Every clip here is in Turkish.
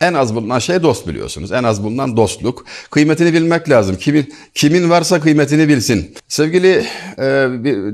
En az bulunan şey dost biliyorsunuz. En az bulunan dostluk. Kıymetini bilmek lazım. Kimin, kimin varsa kıymetini bilsin. Sevgili e,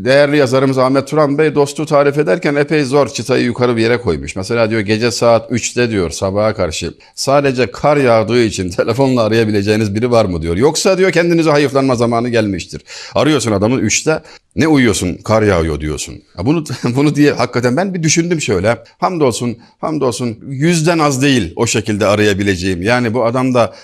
değerli yazarımız Ahmet Turan Bey dostu tarif ederken epey zor çıtayı yukarı bir yere koymuş. Mesela diyor gece saat 3'te diyor sabaha karşı sadece kar yağdığı için telefonla arayabileceğiniz biri var mı diyor. Yoksa diyor kendinize hayıflanma zamanı gelmiştir. Arıyorsun adamı 3'te ne uyuyorsun kar yağıyor diyorsun. Ya bunu bunu diye hakikaten ben bir düşündüm şöyle. Hamdolsun hamdolsun yüzden az değil o şekilde arayabileceğim. Yani bu adam da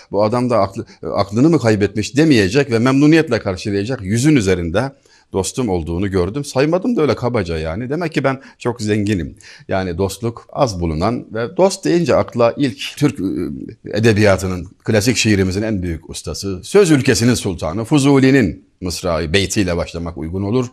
bu adam da aklı, aklını mı kaybetmiş demeyecek ve memnuniyetle karşılayacak yüzün üzerinde dostum olduğunu gördüm. Saymadım da öyle kabaca yani. Demek ki ben çok zenginim. Yani dostluk az bulunan ve dost deyince akla ilk Türk e, edebiyatının klasik şiirimizin en büyük ustası, söz ülkesinin sultanı Fuzuli'nin mısra'yı beytiyle başlamak uygun olur.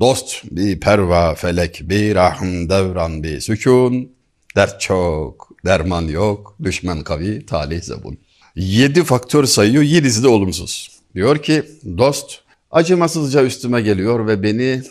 Dost bir perva felek bir rahm devran bir sükun. Dert çok, derman yok, düşman kavi, talih zebun. Yedi faktör sayıyor, yedisi de olumsuz. Diyor ki dost acımasızca üstüme geliyor ve beni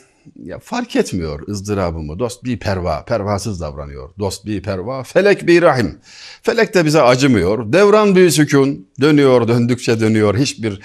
ya fark etmiyor ızdırabımı. Dost bir perva, pervasız davranıyor. Dost bir perva, felek bir rahim. Felek de bize acımıyor. Devran bir sükun, dönüyor, döndükçe dönüyor. Hiçbir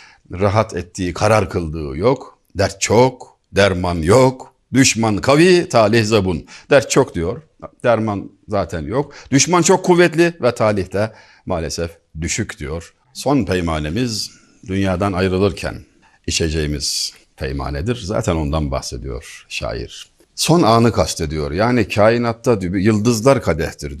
rahat ettiği, karar kıldığı yok. Dert çok, derman yok. Düşman kavi, talih zabun. Dert çok diyor. Derman zaten yok. Düşman çok kuvvetli ve talih de maalesef düşük diyor. Son peymanemiz dünyadan ayrılırken içeceğimiz peymanedir. Zaten ondan bahsediyor şair. Son anı kastediyor. Yani kainatta yıldızlar kadehtir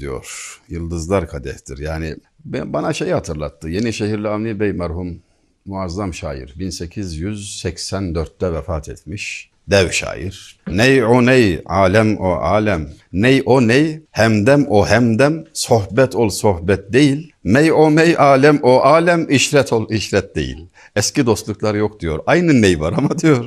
diyor. Yıldızlar kadehtir. Yani ben, bana şeyi hatırlattı. Yenişehirli Avni Bey merhum muazzam şair. 1884'te vefat etmiş. Dev şair. Ney o ney, alem o alem. Ney o ney, hemdem o hemdem. Sohbet ol sohbet değil. Mey o mey, alem o alem. işret ol işret değil. Eski dostluklar yok diyor. Aynı ney var ama diyor.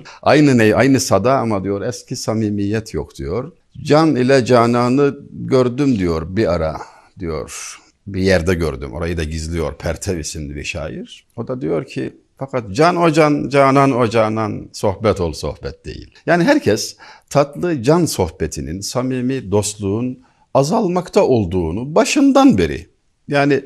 Aynı ney, aynı sada ama diyor eski samimiyet yok diyor. Can ile cananı gördüm diyor bir ara diyor. Bir yerde gördüm. Orayı da gizliyor. Pertev isimli bir şair. O da diyor ki fakat can o can, canan o canan, sohbet ol sohbet değil. Yani herkes tatlı can sohbetinin, samimi dostluğun azalmakta olduğunu başından beri yani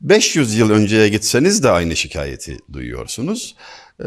500 yıl önceye gitseniz de aynı şikayeti duyuyorsunuz. Ee,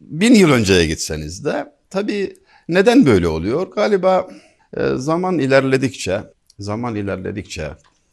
bin yıl önceye gitseniz de tabii neden böyle oluyor? Galiba e, zaman ilerledikçe, zaman ilerledikçe,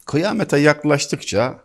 kıyamete yaklaştıkça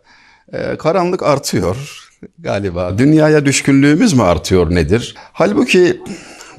e, karanlık artıyor galiba. Dünyaya düşkünlüğümüz mü artıyor nedir? Halbuki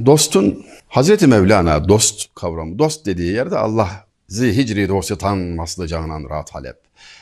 dostun Hazreti Mevlana dost kavramı, dost dediği yerde Allah zi hicri dosyetan maslı canan rahat halep.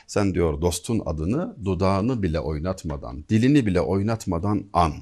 Sen diyor dostun adını dudağını bile oynatmadan, dilini bile oynatmadan an.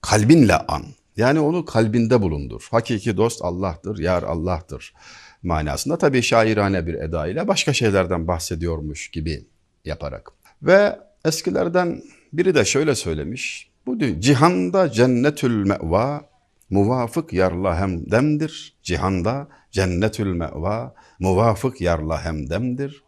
Kalbinle an. Yani onu kalbinde bulundur. Hakiki dost Allah'tır, yar Allah'tır manasında. Tabii şairane bir eda ile başka şeylerden bahsediyormuş gibi yaparak. Ve eskilerden biri de şöyle söylemiş. Bu cihanda cennetül meva muvafık yarla hemdemdir. Cihanda cennetül meva muvafık yarla hemdemdir.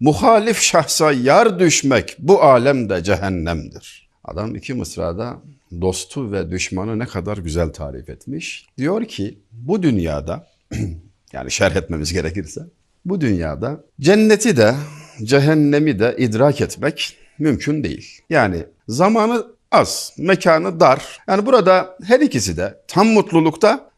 Muhalif şahsa yar düşmek bu alemde cehennemdir. Adam iki mısrada dostu ve düşmanı ne kadar güzel tarif etmiş. Diyor ki bu dünyada yani şerh etmemiz gerekirse bu dünyada cenneti de cehennemi de idrak etmek mümkün değil. Yani zamanı az, mekanı dar. Yani burada her ikisi de tam mutlulukta,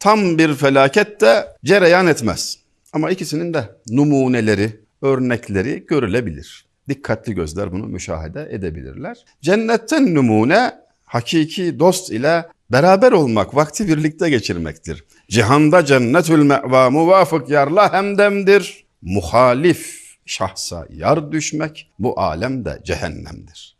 tam bir felakette cereyan etmez. Ama ikisinin de numuneleri, örnekleri görülebilir. Dikkatli gözler bunu müşahede edebilirler. Cennetten numune hakiki dost ile beraber olmak, vakti birlikte geçirmektir. Cihanda cennetül me'va muvafık yarla hemdemdir. Muhalif şahsa yar düşmek bu alemde cehennemdir.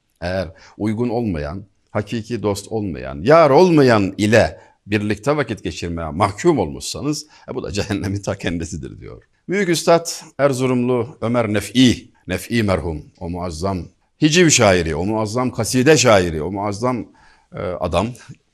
Eğer uygun olmayan, hakiki dost olmayan, yar olmayan ile birlikte vakit geçirmeye mahkum olmuşsanız e, bu da cehennemin ta kendisidir diyor. Büyük Üstad Erzurumlu Ömer Nef'i, Nef'i merhum, o muazzam hiciv şairi, o muazzam kaside şairi, o muazzam e, adam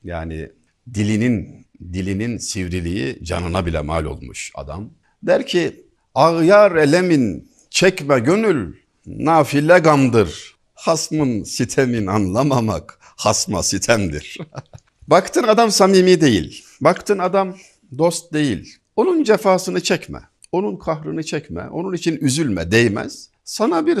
yani dilinin dilinin sivriliği canına bile mal olmuş adam. Der ki ağyar elemin çekme gönül nafile gamdır. Hasmın sitemin anlamamak hasma sitemdir. Baktın adam samimi değil. Baktın adam dost değil. Onun cefasını çekme. Onun kahrını çekme. Onun için üzülme, değmez. Sana bir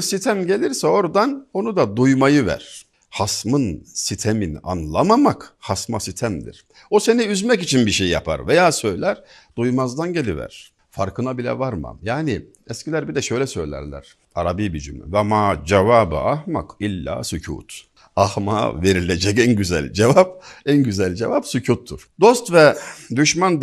sitem gelirse oradan onu da duymayı ver. Hasmın, sitemin anlamamak hasma sitemdir. O seni üzmek için bir şey yapar veya söyler, duymazdan geliver. Farkına bile varmam. Yani eskiler bir de şöyle söylerler. Arabi bir cümle. Ve ma cevabı ahmak illa sükut. Ahma verilecek en güzel cevap, en güzel cevap sükuttur. Dost ve düşman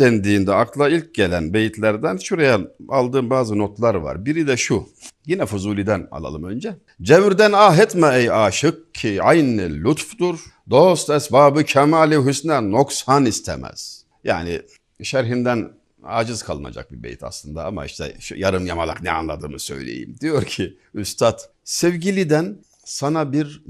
dendiğinde akla ilk gelen beyitlerden şuraya aldığım bazı notlar var. Biri de şu. Yine Fuzuli'den alalım önce. Cevrden ah etme ey aşık ki aynı lütftur. Dost esbabı kemali hüsne noksan istemez. Yani şerhinden aciz kalınacak bir beyt aslında ama işte şu yarım yamalak ne anladığımı söyleyeyim. Diyor ki üstad sevgiliden sana bir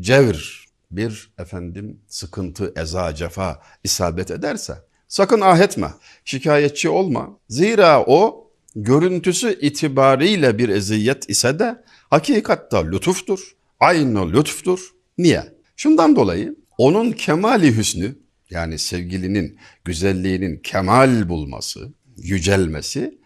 cevr, bir efendim sıkıntı, eza, cefa isabet ederse sakın ah etme, şikayetçi olma. Zira o görüntüsü itibariyle bir eziyet ise de hakikatta lütuftur. Aynı lütuftur. Niye? Şundan dolayı onun kemali hüsnü yani sevgilinin güzelliğinin kemal bulması, yücelmesi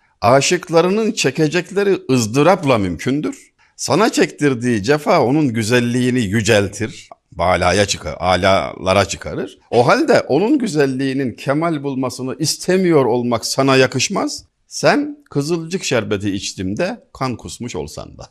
aşıklarının çekecekleri ızdırapla mümkündür. Sana çektirdiği cefa onun güzelliğini yüceltir, balaya çıkar, alalara çıkarır. O halde onun güzelliğinin kemal bulmasını istemiyor olmak sana yakışmaz. Sen kızılcık şerbeti içtimde kan kusmuş olsan da.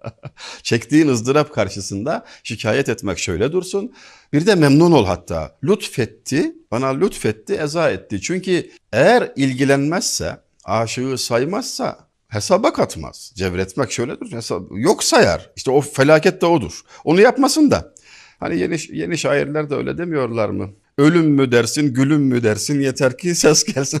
Çektiğin ızdırap karşısında şikayet etmek şöyle dursun. Bir de memnun ol hatta. Lütfetti, bana lütfetti, eza etti. Çünkü eğer ilgilenmezse, aşığı saymazsa hesaba katmaz. Cevretmek şöyle dursun. Hesap, yok sayar. İşte o felaket de odur. Onu yapmasın da. Hani yeni, yeni şairler de öyle demiyorlar mı? Ölüm mü dersin, gülüm mü dersin yeter ki ses gelsin.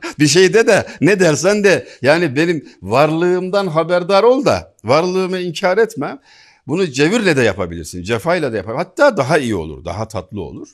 bir şey de de ne dersen de yani benim varlığımdan haberdar ol da varlığımı inkar etme. Bunu cevirle de yapabilirsin, cefayla da yapabilirsin. Hatta daha iyi olur, daha tatlı olur.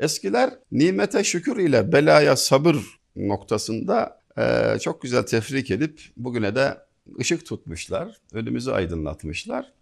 Eskiler nimete şükür ile belaya sabır noktasında eee, çok güzel tefrik edip bugüne de ışık tutmuşlar, önümüzü aydınlatmışlar.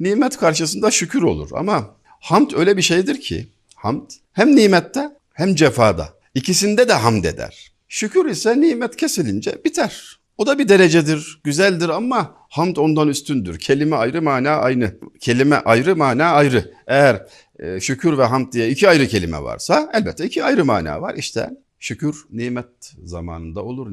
Nimet karşısında şükür olur ama hamd öyle bir şeydir ki hamd hem nimette hem cefada ikisinde de hamd eder. Şükür ise nimet kesilince biter. O da bir derecedir, güzeldir ama hamd ondan üstündür. Kelime ayrı, mana aynı. Kelime ayrı, mana ayrı. Eğer e, şükür ve hamd diye iki ayrı kelime varsa elbette iki ayrı mana var. İşte şükür nimet zamanında olur,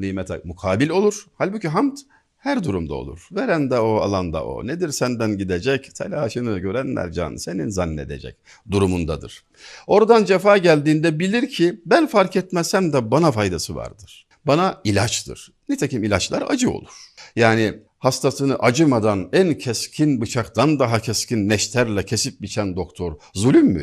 nimete mukabil olur. Halbuki hamd her durumda olur. Veren de o, alan da o. Nedir senden gidecek? Telaşını görenler can senin zannedecek durumundadır. Oradan cefa geldiğinde bilir ki ben fark etmesem de bana faydası vardır. Bana ilaçtır. Nitekim ilaçlar acı olur. Yani hastasını acımadan en keskin bıçaktan daha keskin neşterle kesip biçen doktor zulüm mü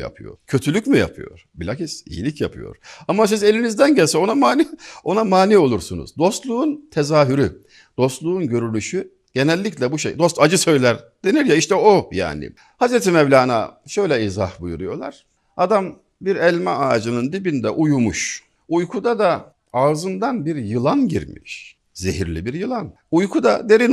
yapıyor? Kötülük mü yapıyor? Bilakis iyilik yapıyor. Ama siz elinizden gelse ona mani ona mani olursunuz. Dostluğun tezahürü, dostluğun görülüşü genellikle bu şey. Dost acı söyler denir ya işte o yani. Hazreti Mevlana şöyle izah buyuruyorlar. Adam bir elma ağacının dibinde uyumuş. Uykuda da ağzından bir yılan girmiş. Zehirli bir yılan. Uykuda, derin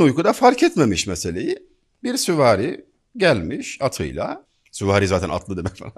uykuda fark etmemiş meseleyi. Bir süvari gelmiş atıyla. Süvari zaten atlı demek falan.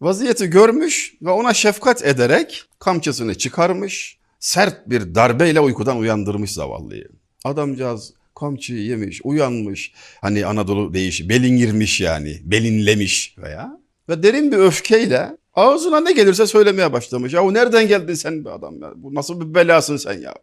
Vaziyeti görmüş ve ona şefkat ederek kamçısını çıkarmış. Sert bir darbeyle uykudan uyandırmış zavallıyı. Adamcağız kamçıyı yemiş, uyanmış. Hani Anadolu deyişi belin girmiş yani, belinlemiş veya. Ve derin bir öfkeyle ağzına ne gelirse söylemeye başlamış. Ya nereden geldin sen be adam ya? Bu nasıl bir belasın sen ya?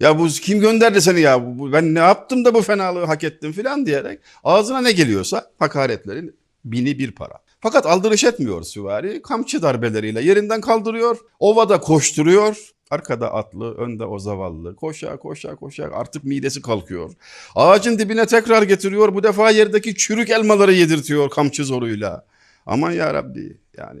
Ya bu kim gönderdi seni ya? Bu- Ben ne yaptım da bu fenalığı hak ettim filan diyerek ağzına ne geliyorsa hakaretlerin bini bir para. Fakat aldırış etmiyor süvari. Kamçı darbeleriyle yerinden kaldırıyor. Ovada koşturuyor. Arkada atlı, önde o zavallı. Koşa koşa koşa artık midesi kalkıyor. Ağacın dibine tekrar getiriyor. Bu defa yerdeki çürük elmaları yedirtiyor kamçı zoruyla. Aman ya Rabbi yani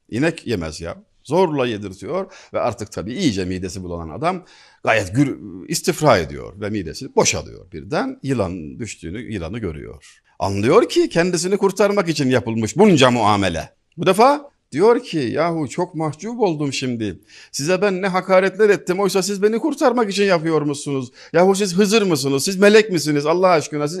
inek yemez ya. Zorla yedirtiyor ve artık tabii iyice midesi bulanan adam gayet gür, istifra ediyor ve midesi boşalıyor birden. Yılan düştüğünü, yılanı görüyor. Anlıyor ki kendisini kurtarmak için yapılmış bunca muamele. Bu defa diyor ki yahu çok mahcup oldum şimdi. Size ben ne hakaretler ettim oysa siz beni kurtarmak için yapıyormuşsunuz. Yahu siz Hızır mısınız? Siz melek misiniz Allah aşkına? Siz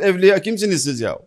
evliya kimsiniz siz ya?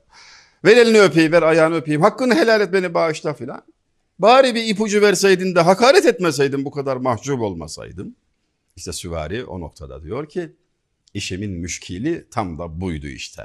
Ver elini öpeyim, ver ayağını öpeyim. Hakkını helal et beni bağışla filan. Bari bir ipucu verseydin de hakaret etmeseydin bu kadar mahcup olmasaydım. İşte süvari o noktada diyor ki İşimin müşkili tam da buydu işte.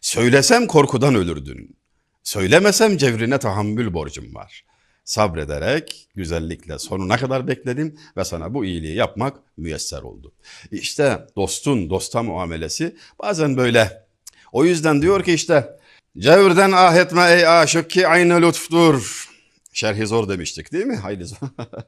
Söylesem korkudan ölürdün. Söylemesem cevrine tahammül borcum var. Sabrederek güzellikle sonuna kadar bekledim ve sana bu iyiliği yapmak müyesser oldu. İşte dostun dosta muamelesi bazen böyle. O yüzden diyor ki işte Cevrden ah etme ey aşık ki aynı lütftur. Şerhi zor demiştik değil mi? Hayli zor.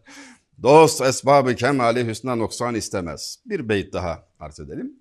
Dost esbabı kemali hüsna noksan istemez. Bir beyt daha arz edelim.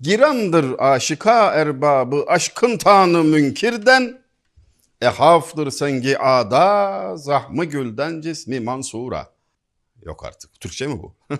Girandır aşika erbabı aşkın tanı münkirden. Ehaftır sengi ada zahmı gülden cismi mansura. Yok artık. Türkçe mi bu?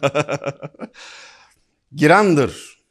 Girandır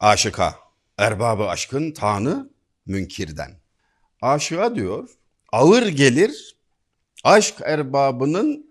aşika erbabı aşkın tanı münkirden. Aşığa diyor ağır gelir aşk erbabının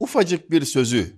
ufacık bir sözü.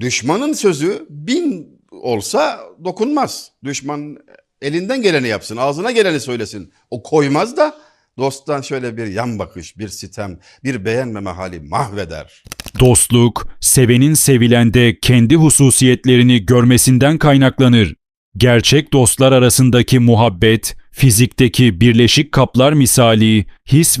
Düşmanın sözü bin olsa dokunmaz. Düşman elinden geleni yapsın, ağzına geleni söylesin. O koymaz da dosttan şöyle bir yan bakış, bir sitem, bir beğenmeme hali mahveder. Dostluk, sevenin sevilende kendi hususiyetlerini görmesinden kaynaklanır. Gerçek dostlar arasındaki muhabbet, fizikteki birleşik kaplar misali, his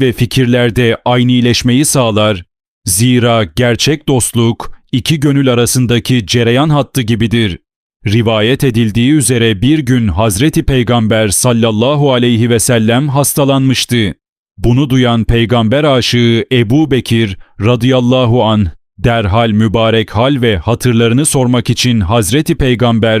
ve fikirlerde aynileşmeyi sağlar. Zira gerçek dostluk, iki gönül arasındaki cereyan hattı gibidir. Rivayet edildiği üzere bir gün Hazreti Peygamber sallallahu aleyhi ve sellem hastalanmıştı. Bunu duyan peygamber aşığı Ebu Bekir radıyallahu an derhal mübarek hal ve hatırlarını sormak için Hazreti Peygamber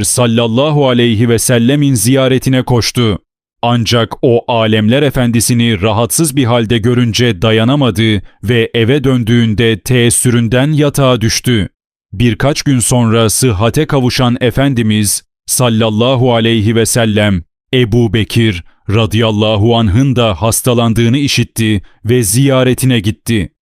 sallallahu aleyhi ve sellemin ziyaretine koştu. Ancak o alemler efendisini rahatsız bir halde görünce dayanamadı ve eve döndüğünde teessüründen yatağa düştü. Birkaç gün sonra sıhhate kavuşan Efendimiz sallallahu aleyhi ve sellem Ebu Bekir radıyallahu anh'ın da hastalandığını işitti ve ziyaretine gitti.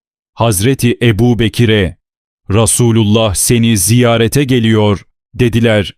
Hazreti Ebu Bekir'e Resulullah seni ziyarete geliyor dediler.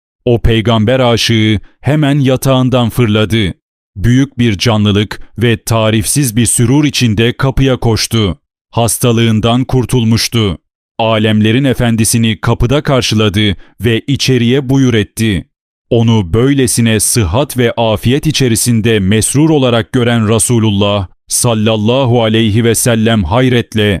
O peygamber aşığı hemen yatağından fırladı. Büyük bir canlılık ve tarifsiz bir sürur içinde kapıya koştu. Hastalığından kurtulmuştu. Alemlerin efendisini kapıda karşıladı ve içeriye buyur etti. Onu böylesine sıhhat ve afiyet içerisinde mesrur olarak gören Resulullah sallallahu aleyhi ve sellem hayretle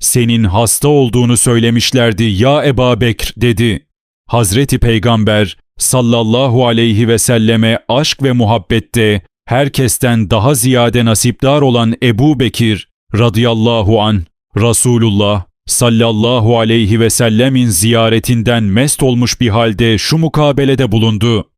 senin hasta olduğunu söylemişlerdi ya Eba Bekr dedi. Hazreti Peygamber sallallahu aleyhi ve selleme aşk ve muhabbette herkesten daha ziyade nasipdar olan Ebu Bekir radıyallahu an Resulullah sallallahu aleyhi ve sellemin ziyaretinden mest olmuş bir halde şu mukabelede bulundu.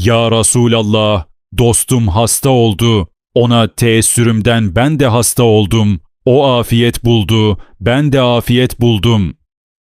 Ya Resulallah, dostum hasta oldu. Ona teessürümden ben de hasta oldum. O afiyet buldu, ben de afiyet buldum.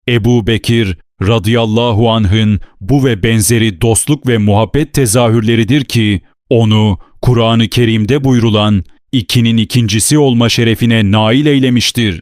Ebu Bekir radıyallahu anh'ın bu ve benzeri dostluk ve muhabbet tezahürleridir ki, onu Kur'an-ı Kerim'de buyrulan ikinin ikincisi olma şerefine nail eylemiştir.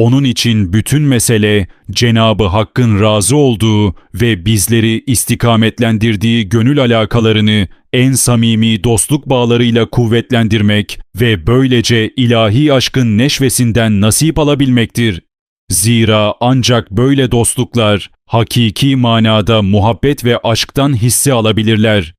Onun için bütün mesele Cenabı Hakk'ın razı olduğu ve bizleri istikametlendirdiği gönül alakalarını en samimi dostluk bağlarıyla kuvvetlendirmek ve böylece ilahi aşkın neşvesinden nasip alabilmektir. Zira ancak böyle dostluklar hakiki manada muhabbet ve aşktan hissi alabilirler.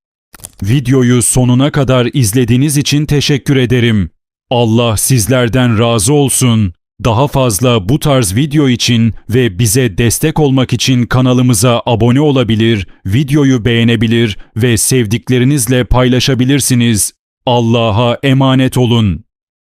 Videoyu sonuna kadar izlediğiniz için teşekkür ederim. Allah sizlerden razı olsun. Daha fazla bu tarz video için ve bize destek olmak için kanalımıza abone olabilir, videoyu beğenebilir ve sevdiklerinizle paylaşabilirsiniz. Allah'a emanet olun.